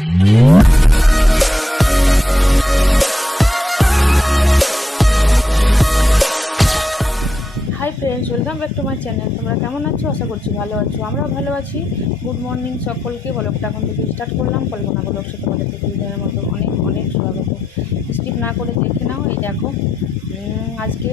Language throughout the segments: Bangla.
Mm-hmm. Welcome back to my channel. তোমরা কেমন আছো? আশা করছি ভালো আছো। আমরাও ভালো আছি। গুড মর্নিং সকলকে। বলকটা এখন থেকে স্টার্ট করলাম। কল্পনা বলক সে তোমাদের প্রতিদিনের মতো অনেক অনেক স্বাগত। স্কিপ না করে দেখে নাও। এই দেখো আজকে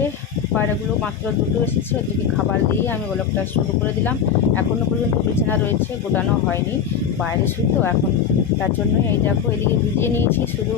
পায়রাগুলো মাত্র দুটো এসেছে। ওদেরকে খাবার দিয়ে আমি বলকটা শুরু করে দিলাম। এখনও পর্যন্ত বিছানা রয়েছে, গোটানো হয়নি। বাইরে তো এখন। তার জন্য এই দেখো, এদিকে ভিজিয়ে নিয়েছি। শুধু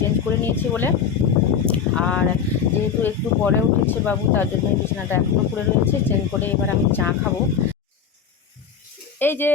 চেঞ্জ করে নিয়েছি বলে। আর যেহেতু একটু পরে উঠেছে বাবু, তার জন্য বিছানাটা এখনও পড়ে রয়েছে। চেঞ্জ করে এবার আমি চা খাব। এই যে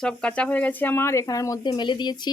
সব কাঁচা হয়ে গেছে আমার, এখানের মধ্যে মেলে দিয়েছি।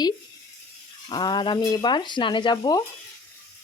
আর আমি এবার স্নানে যাব।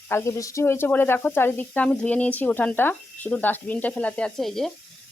কালকে বৃষ্টি হয়েছে বলে দেখো, চারিদিকটা আমি ধুয়ে নিয়েছি উঠানটা। শুধু ডাস্টবিনটা ফেলাতে আছে এই যে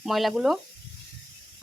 ময়লাগুলো।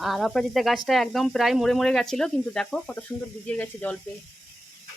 আর অপরাজিতা গাছটা একদম প্রায় মরে মরে গেছিল, কিন্তু দেখো কত সুন্দর ভিজিয়ে গেছে জল পেয়ে।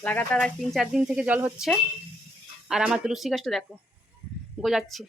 লাগাতার তিন চার দিন থেকে জল হচ্ছে। আর আমার তুলসী গাছটা দেখো, গোজাচ্ছে।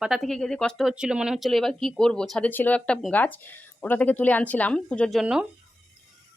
পাতা থেকে গেলে কষ্ট হচ্ছিল, মনে হচ্ছিল এবার কি করব? ছাদে ছিল একটা গাছ, ওটা থেকে তুলে আনছিলাম পুজোর জন্য।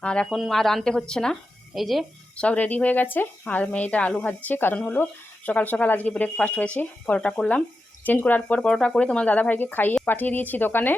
আর এখন আর আনতে হচ্ছে না। এই যে সব রেডি হয়ে গেছে। আর মেয়েটা আলু ভাজছে, কারণ হলো সকাল সকাল আজকে ব্রেকফাস্ট হয়েছে, পরোটা করলাম। চেঞ্জ করার পর পরোটা করে তোমার দাদাভাইকে খাইয়ে পাঠিয়ে দিয়েছি দোকানে।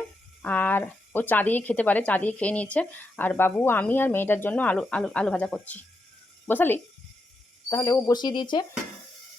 আর ও চা দিয়ে খেতে পারে, চা দিয়ে খেয়ে নিয়েছে। আর বাবু, আমি আর মেয়েটার জন্য আলু আলু আলু ভাজা করছি। বসালি? তাহলে ও বসিয়ে দিয়েছে।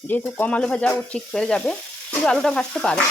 যেহেতু কম আলু ভাজা ও ঠিক ফেরে যাবে, কিন্তু আলুটা ভাজতে পারে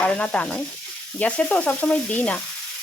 পারে না তা নয়। গ্যাসে তো সবসময় দিই না,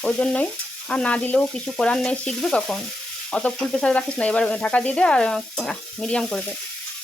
ওই জন্যই। আর না দিলেও কিছু করার নেই, শিখবে কখন? অত ফুল প্রেশারে রাখিস না, এবার ঢাকা দিয়ে দে আর মিডিয়াম করে দে,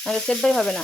নাহলে সেদ্ধই হবে না।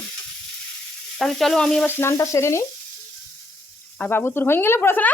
তাহলে চলো আমি এবার স্নানটা সেরে নিই। আর বাবু তোর হয়ে গেলে পড়াশোনা?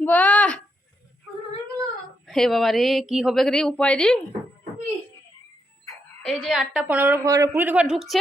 বাহ! হে বাবা রে, কি হবে রে উপায় রে? এই যে আটটা পনেরো ঘর, কুড়ির ঘর ঢুকছে।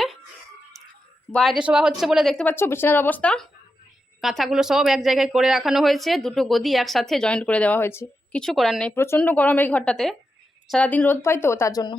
বাইরে সভা হচ্ছে বলে দেখতে পাচ্ছ, বিছানার অবস্থা। কাঁথাগুলো সব এক জায়গায় করে রাখানো হয়েছে, দুটো গদি একসাথে জয়েন্ট করে দেওয়া হয়েছে। কিছু করার নেই, প্রচণ্ড গরম এই ঘরটাতে। সারাদিন রোদ পাই তো তার জন্য।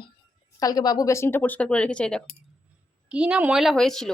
কালকে বাবু বেসিনটা পরিষ্কার করে রেখেছে দেখো। কী না ময়লা হয়েছিল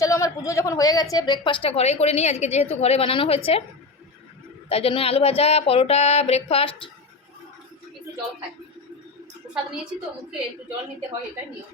চলো আমার পুজো যখন হয়ে গেছে ব্রেকফাস্টটা ঘরেই করে নিই। আজকে যেহেতু ঘরে বানানো হয়েছে তাই জন্য আলু ভাজা, পরোটা ব্রেকফাস্ট একটু জল খাই। প্রসাদ নিয়েছি তো, মুখে একটু জল নিতে হয় এটাই নিয়ম।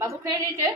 বাবু খেয়ে নিয়েছে?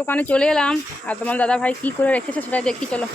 দোকানে চলে এলাম। আর তোমার দাদা ভাই কী করে রেখেছে সেটা দেখি, চলো।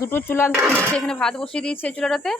দুটো চুলা দিচ্ছে এখানে ভাত বসিয়ে দিয়েছে এই চুলাটাতে।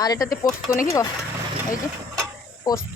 আর এটাতে পোস্ত নাকি গো? এই যে পোস্ত।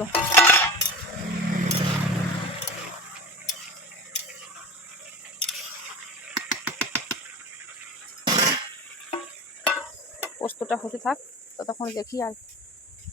পোস্তটা হতে থাক, ততক্ষণ দেখি আর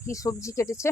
কি সবজি কেটেছে।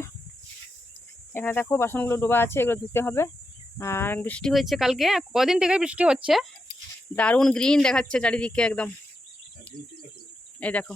এখানে দেখো, বাসনগুলো ডোবা আছে, এগুলো ধুতে হবে। আর বৃষ্টি হয়েছে কালকে। কদিন থেকে বৃষ্টি হচ্ছে। দারুণ গ্রিন দেখাচ্ছে চারিদিকে একদম। এই দেখো।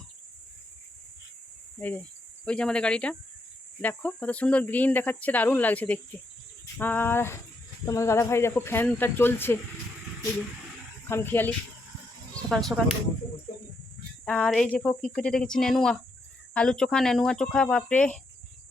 এই যে, ওই যে আমাদের গাড়িটা। দেখো, কত সুন্দর গ্রিন দেখাচ্ছে, দারুণ লাগছে দেখতে। আর তোমার দাদা ভাই দেখো ফ্যানটা চলছে। এই যে, খামখেয়ালি। সকাল সকাল। আর এই দেখো, কী কেটে রেখেছি, নেনুয়া। আলু চোখা নেনুয়া চোখা, বাপরে।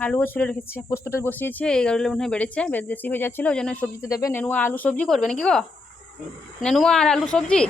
আলুও ছুলে রেখেছে, পোস্তটা বসিয়েছে, এই গাড়ি মনে হয় বেড়েছে, বেশ হয়ে যাচ্ছিল, ওই জন্য সবজিতে দেবে। নেনুয়া আলু সবজি করবে নাকি গো? নেনুয়া আর আলু সবজি?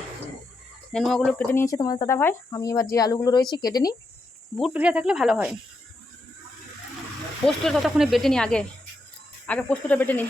নেনুয়াগুলো কেটে নিয়েছে তোমাদের দাদা ভাই। আমি এবার যে আলুগুলো রয়েছে কেটে নিই। বুট ভেজা থাকলে ভালো হয়। পোস্তটা ততক্ষণে বেটে নিই আগে। আগে পোস্তটা বেটে নিই।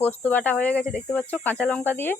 পোস্ত বাটা হয়ে গেছে, দেখতে পাচ্ছ? কাঁচা লঙ্কা দিয়ে।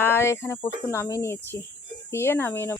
আর এখানে পোস্ত নামিয়ে নিয়েছি। দিয়ে নামিয়ে নেব।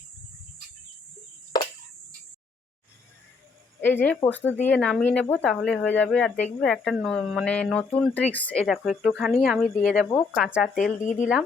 এই যে পোস্ত দিয়ে নামিয়ে নেব, তাহলে হয়ে যাবে। আর দেখবে একটা মানে নতুন ট্রিক্স এই দেখো, একটুখানি আমি দিয়ে দেব। কাঁচা তেল দিয়ে দিলাম।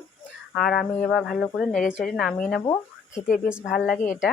আর আমি এবার ভালো করে নেড়ে চেড়ে নামিয়ে নেব। খেতে বেশ ভালো লাগে এটা।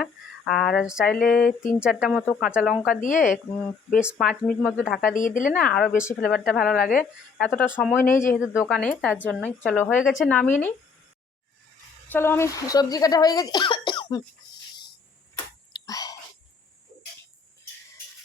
আর চাইলে তিন চারটা মতো কাঁচা লঙ্কা দিয়ে বেশ পাঁচ মিনিট মতো ঢাকা দিয়ে দিলে না আরও বেশি ফ্লেভারটা ভালো লাগে। এতটা সময় নেই যেহেতু দোকানে, তার জন্যই। চলো, হয়ে গেছে, নামিয়ে নিই। চলো, আমি সবজি কাটা হয়ে গেছে।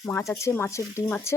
মাছ আছে, মাছের ডিম আছে।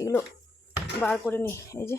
এগুলো বার করে নিই। এই যে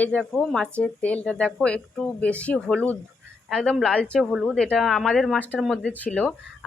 এই দেখো মাছের তেলটা দেখো একটু বেশি হলুদ, একদম লালচে হলুদ, এটা আমাদের মাছটার মধ্যে ছিল।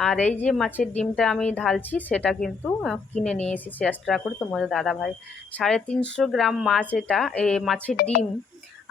আর এই যে মাছের ডিমটা আমি ঢালছি, সেটা কিন্তু কিনে নিয়ে এসেছি এক্সট্রা করে তোমাদের দাদা ভাই সাড়ে তিনশো গ্রাম মাছ এটা এই মাছের ডিম।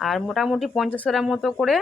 আর মোটামুটি পঞ্চাশ গ্রাম মতো করে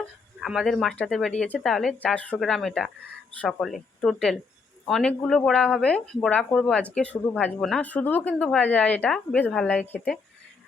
আমাদের মাছটাতে বেরিয়েছে, তাহলে চারশো গ্রাম এটা সকলে টোটাল অনেকগুলো বড়া হবে, বড়া করব আজকে, শুধু ভাজবো না, শুধুও কিন্তু ভাজা এটা, বেশ ভালো লাগে খেতে।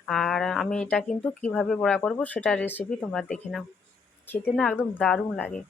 আর আমি এটা কিন্তু কীভাবে বড়া করব সেটা রেসিপি তোমরা দেখে নাও। খেতে না একদম দারুণ লাগে।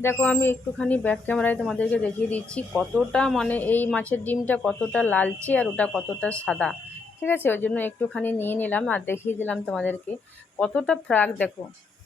দেখো, আমি একটুখানি ব্যাক ক্যামেরায় তোমাদেরকে দেখিয়ে দিচ্ছি কতটা মানে এই মাছের ডিমটা কতটা লালচে আর ওটা কতটা সাদা। ঠিক আছে? ওই জন্য একটুখানি নিয়ে নিলাম আর দেখিয়ে দিলাম তোমাদেরকে কতটা ফ্রাক দেখো।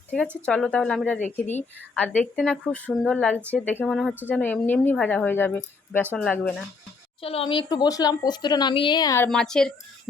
ঠিক আছে? চলো তাহলে আমি এটা রেখে দিই। আর দেখতে না খুব সুন্দর লাগছে। দেখে মনে হচ্ছে যেন এমনি এমনি ভাজা হয়ে যাবে। বেসন লাগবে না। চলো, আমি একটু বসলাম, পোস্তটা নামিয়ে আর মাছের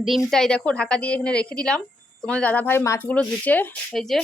ডিমটাই দেখো ঢাকা দিয়ে এখানে রেখে দিলাম। তোমাদের দাদা ভাই মাছগুলো ধুচ্ছে এই যে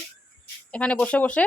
এখানে বসে বসে।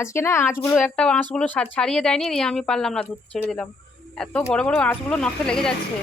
আজকে না আঁচগুলো, একটা আঁশগুলো ছাড়িয়ে দেয়নি, দিয়ে আমি পারলাম না ধুতে, ছেড়ে দিলাম। এত বড় বড় আঁশগুলো নখে লেগে যাচ্ছে।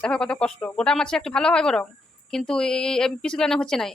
দেখো কত কষ্ট। গোটা মাছে একটু ভালো হয় বরং, কিন্তু এই পিসগুলো হচ্ছে নাই।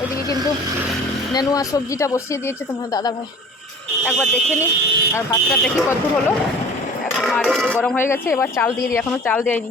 ওইদিকে কিন্তু নেনুয়া সবজিটা বসিয়ে দিয়েছে তোমার দাদা ভাই একবার দেখে নিই আর ভাতটা দেখি কত হলো। এখন আর একটু গরম হয়ে গেছে, এবার চাল দিয়ে দিই। এখনও চাল দেয়নি।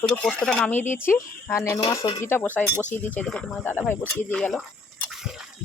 শুধু পোস্তটা নামিয়ে দিয়েছি, আর নেনুয়া সবজিটা বসাই বসিয়ে দিয়েছে। দেখো তোমার দাদাভাই বসিয়ে দিয়ে গেল।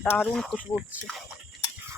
দারুণ খুশবু উঠছে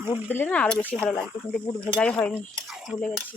বুট দিলে না আরও বেশি ভালো লাগতো কিন্তু বুট ভেজাই হয়নি। ভুলে গেছি।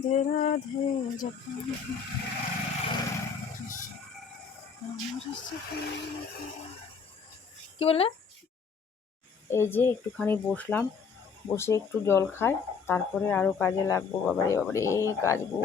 রাধে রাধে কি বললে? এই যে একটুখানি বসলাম, বসে একটু জল খাই, তারপরে আরও কাজে লাগবো, বাবারে বাবারে কাজ গো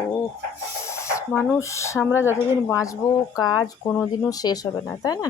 মানুষ, আমরা যতদিন বাঁচবো, কাজ কোনোদিনও শেষ হবে না, তাই না?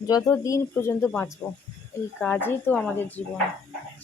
যত দিন পর্যন্ত বাঁচবো, এই কাজই তো আমাদের জীবন।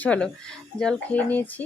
চলো, জল খেয়ে নিয়েছি।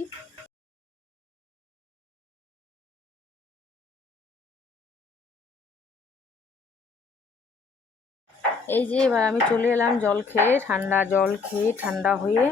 এই যে এবার আমি চলে এলাম জল খেয়ে, ঠান্ডা জল খেয়ে, ঠান্ডা হয়ে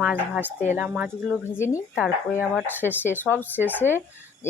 মাছ ভাজতে এলাম মাছগুলো ভেজে নিই, তারপরে আবার শেষে, সব শেষে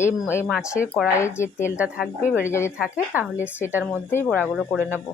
এই এই মাছের কড়াইয়ে যে তেলটা থাকবে, বেড়ে যদি থাকে, তাহলে সেটার মধ্যেই বড়াগুলো করে নেব।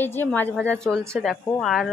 এই যে মাছ ভাজা চলছে, দেখো, আর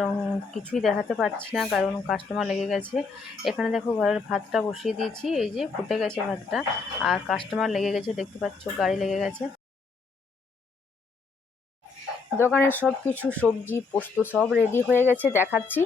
কিছুই দেখাতে পারছি না, কারণ কাস্টমার লেগে গেছে। এখানে দেখো, ঘরের ভাতটা বসিয়ে দিয়েছি, এই যে ফুটে গেছে ভাতটা, আর কাস্টমার লেগে গেছে, দেখতে পাচ্ছ, গাড়ি লেগে গেছে। দোকানের সব কিছু সবজি, পোস্ত সব রেডি হয়ে গেছে, দেখাচ্ছি।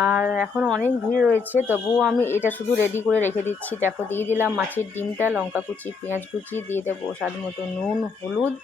আর এখন অনেক ভিড় রয়েছে, তবুও আমি এটা শুধু রেডি করে রেখে দিচ্ছি। দেখো, দিয়ে দিলাম মাছের ডিমটা, লঙ্কা কুচি, পেঁয়াজ কুচি, দিয়ে দেবো স্বাদ মতো নুন, হলুদ,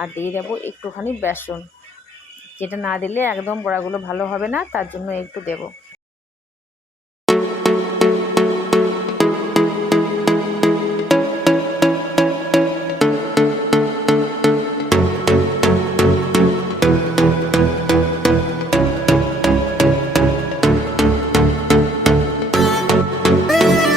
আর দিয়ে দেবো একটুখানি বেসন। যেটা না দিলে একদম বড়াগুলো ভালো হবে না তার জন্য একটু দেবো।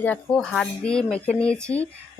এই দেখো, হাত দিয়ে মেখে নিয়েছি।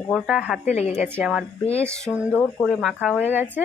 গোটা হাতে লেগে গেছে আমার। বেশ সুন্দর করে মাখা হয়ে গেছে।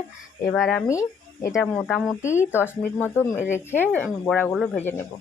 এবার আমি এটা মোটামুটি দশ মিনিট মতো রেখে বড়াগুলো ভেজে নেব।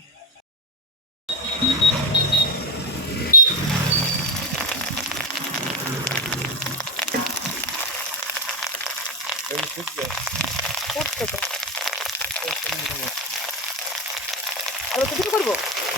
কিছু করব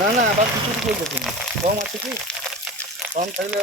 না না, আবার কিছু করব তুমি কম আছে কি? কম থাকলে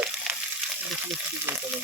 বেশি বেশি করতে হবে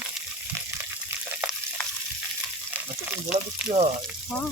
আচ্ছা তুমি বলা বিক্রি হয়? হ্যাঁ।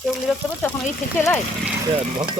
কেউ বিরক্ত করছ এখন এই খেতে লাই ভক্ত।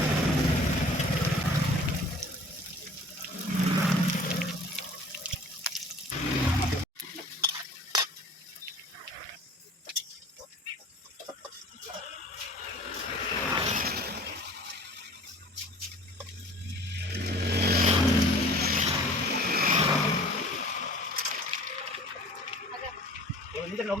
হুম।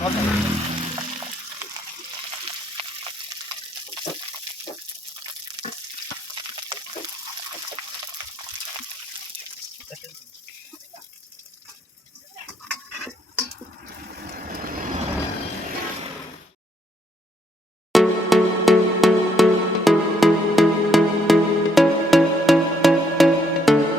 হ্যাঁ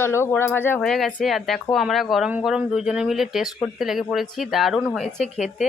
চলো, বড়া ভাজা হয়ে গেছে। আর দেখো, আমরা গরম গরম দুজনে মিলে টেস্ট করতে লেগে পড়েছি। দারুণ হয়েছে খেতে।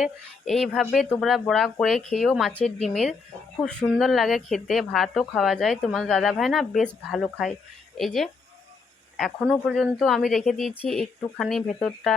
এইভাবে তোমরা বড়া করে খেয়েও মাছের ডিমের খুব সুন্দর লাগে খেতে। ভাতও খাওয়া যায়। তোমার দাদা ভাই না বেশ ভালো খায়। এই যে এখনও পর্যন্ত আমি রেখে দিয়েছি। একটুখানি ভেতরটা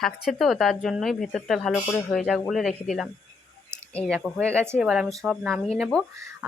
থাকছে তো, তার জন্যই ভেতরটা ভালো করে হয়ে যাক বলে রেখে দিলাম। এই দেখো, হয়ে গেছে, এবার আমি সব নামিয়ে নেব।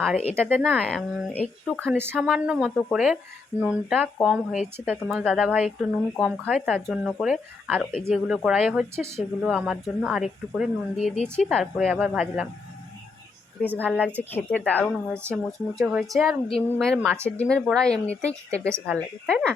আর এটাতে না একটুখানি সামান্য মতো করে নুনটা কম হয়েছে। তাই তোমার দাদাভাই একটু নুন কম খায়, তার জন্য করে। আর যেগুলো কড়াইয়ে হচ্ছে, সেগুলো আমার জন্য আর একটু করে নুন দিয়ে দিয়েছি, তারপরে আবার ভাজলাম। বেশ ভালো লাগছে, খেতে দারুণ হয়েছে, মুচমুচে হয়েছে। আর ডিমের, মাছের ডিমের বড়া এমনিতেই খেতে বেশ ভালো লাগে, তাই না?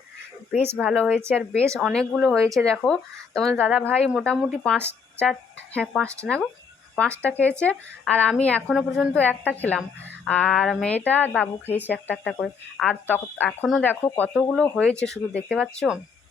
বেশ ভালো হয়েছে, আর বেশ অনেকগুলো হয়েছে, দেখো। তোমার দাদা ভাই মোটামুটি পাঁচ চার হ্যাঁ পাঁচটা না গো? পাঁচটা খেয়েছে আর আমি এখনও পর্যন্ত একটা খেলাম। আর মেয়েটা আর বাবু খেয়েছে একটা একটা করে। আর এখনও দেখো কতগুলো হয়েছে, শুধু দেখতে পাচ্ছ?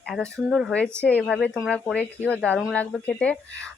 এত সুন্দর হয়েছে, এভাবে তোমরা করে খেয়েও দারুণ লাগবে খেতে।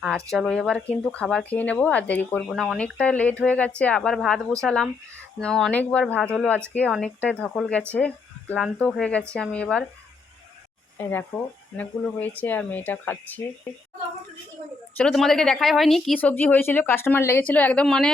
আর চলো এবার কিন্তু খাবার খেয়ে নেব, আর দেরি করব না। অনেকটাই লেট হয়ে গেছে, আবার ভাত বসালাম। অনেকবার ভাত হলো আজকে, অনেকটাই ধকল গেছে ক্লান্ত হয়ে গেছে আমি এবার। দেখো অনেকগুলো হয়েছে আর মেয়েটা খাচ্ছে। চলো তোমাদেরকে দেখাই হয়নি কি সবজি হয়েছিল কাস্টমার লেগেছিল একদম মানে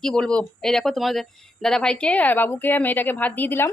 কি বলব? এই দেখো তোমাদের দাদা ভাইকে আর বাবুকে মেয়েটাকে ভাত দিয়ে দিলাম।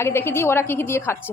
আগে দেখে দিই ওরা কি কি দিয়ে খাচ্ছে।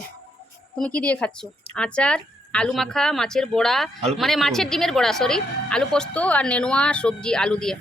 তুমি কি দিয়ে খাচ্ছ? আচার আলু মাখা মাছের বড়া মানে মাছের ডিমের বড়া সরি আলু পোস্ত আর নেনুয়া সবজি আলু দিয়ে।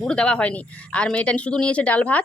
বুড় দেওয়া হয়নি। আর মেয়েটা শুধু নিয়েছে ডাল ভাত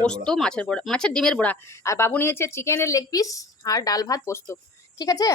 পোস্ত মাছের বড়া মাছের ডিমের বড়া। আর বাবু নিয়েছে চিকেনের লেগ পিস আর ডাল ভাত পোস্ত। ঠিক আছে?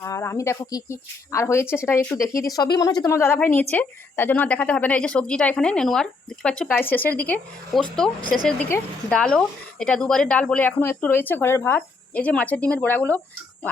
আর আমি দেখো কি কি আর হয়েছে সেটা একটু দেখিয়ে দিই। সবই মনে হচ্ছে তোমার দাদাভাই নিয়েছে, তার জন্য আর দেখাতে হবে না। এই যে সবজিটা এখানে, নেনুয়ার, দেখতে পাচ্ছ প্রায় শেষের দিকে, পোস্ত, শেষের দিকে, ডালও, এটা দুবারের ডাল বলে এখনও একটু রয়েছে ঘরের ভাত। এই যে মাছের ডিমের বড়াগুলো,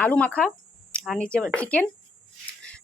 আলু মাখা, আর নিচে চিকেন,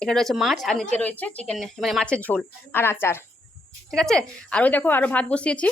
এখানে রয়েছে মাছ, আর নিচে রয়েছে চিকেন মানে মাছের ঝোল আর আচার। ঠিক আছে? আর ওই দেখো আরও ভাত বসিয়েছি।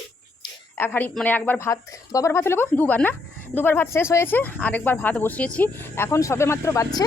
এক হাঁড়ি মানে একবার ভাত কবার ভাত লেগো দুবার না? দুবার ভাত শেষ হয়েছে আর একবার ভাত বসিয়েছি। এখন সবে মাত্র বাজছে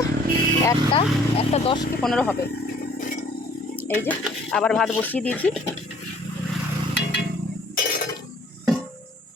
একটা একটা দশ কি পনেরো হবে। এই যে, আবার ভাত বসিয়ে দিয়েছি।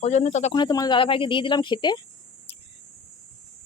ওই জন্য ততক্ষণে তোমার দাদাভাইকে দিয়ে দিলাম খেতে।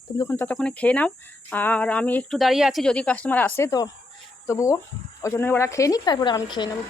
তুমি যখন ততক্ষণে খেয়ে নাও। আর আমি একটু দাঁড়িয়ে আছি, যদি কাস্টমার আসে তো তবুও ওই জন্য ওরা খেয়ে নিক, তারপরে আমি খেয়ে নেব।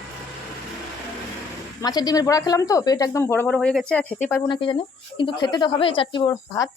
মাছের ডিমের বড়া খেলাম তো পেট একদম বড় বড় হয়ে গেছে আর খেতে পারব না কি জানে। কিন্তু খেতে তো হবে চারটি বড় ভাত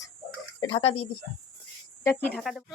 ঢাকা দিয়ে দিই। এটা কি ঢাকা দেবো?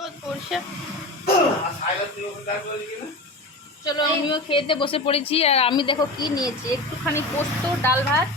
চলো আমিও খেতে বসে পড়েছি আর আমি দেখো কি নিয়েছি। একটুখানি পোস্ত ডাল ভাত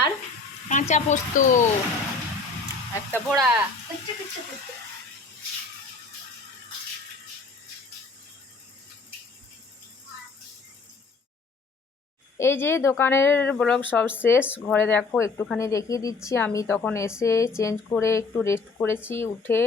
আর কাঁচা পোস্ত একটা বড়া। এই যে দোকানের ব্লগ সব শেষ, ঘরে দেখো একটুখানি দেখিয়ে দিচ্ছি। আমি তখন এসে চেঞ্জ করে একটু রেস্ট করেছি, উঠে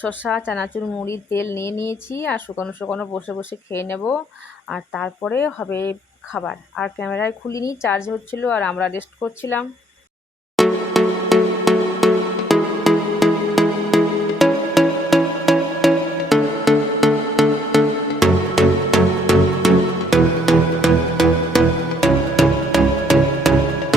শসা, চানাচুর মুড়ির তেল নিয়ে নিয়েছি আর শুকনো শুকনো বসে বসে খেয়ে নেব। আর তারপরে হবে খাবার। আর ক্যামেরায় খুলিনি চার্জ হচ্ছিল আর আমরা রেস্ট করছিলাম।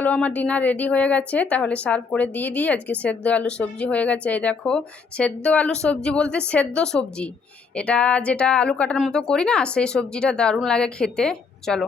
চলো, আমার ডিনার রেডি হয়ে গেছে। তাহলে সার্ভ করে দিয়ে দিই। আজকে সেদ্ধ আলু সবজি হয়ে গেছে, এই দেখো। সেদ্ধ আলু সবজি বলতে সেদ্ধ সবজি। এটা যেটা আলু কাটার মতো করি না, সেই সবজিটা দারুণ লাগে খেতে। চলো।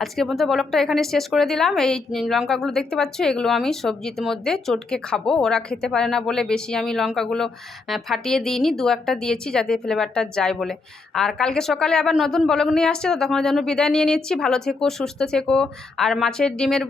আজকের পর্যন্ত ব্লগটা এখানে শেষ করে দিলাম। এই লঙ্কাগুলো দেখতে পাচ্ছ, এগুলো আমি সবজির মধ্যে চটকে খাব। ওরা খেতে পারে না বলে বেশি আমি লঙ্কাগুলো ফাটিয়ে দিইনি, দু একটা দিয়েছি যাতে ফ্লেভারটা যায় বলে। আর কালকে সকালে আবার নতুন ব্লগ নিয়ে আসছে, তো তখন জন্য বিদায় নিয়ে নিচ্ছি। ভালো থেকো, সুস্থ থেকো। আর মাছের ডিমের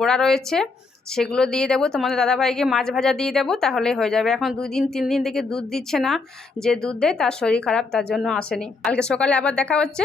বড়া রয়েছে, সেগুলো দিয়ে দেবো। তোমাদের দাদাভাইকে মাছ ভাজা দিয়ে দেবো, তাহলে হয়ে যাবে। এখন দুই দিন, তিন দিন থেকে দুধ দিচ্ছে না। যে দুধ দেয়, তার শরীর খারাপ, তার জন্য আসেনি। কালকে সকালে আবার দেখা হচ্ছে।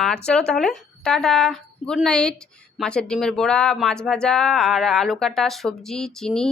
আর চলো তাহলে, টাটা! গুড নাইট মাছের ডিমের বড়া, মাছ ভাজা আর আলু কাটা, সবজি, চিনি,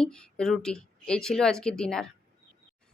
রুটি। এই ছিল আজকে ডিনার।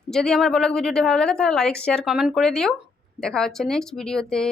যদি আমার ব্লগ ভিডিওটি ভালো লাগে তাহলে লাইক শেয়ার কমেন্ট করে দিও। দেখা হচ্ছে নেক্সট ভিডিওতে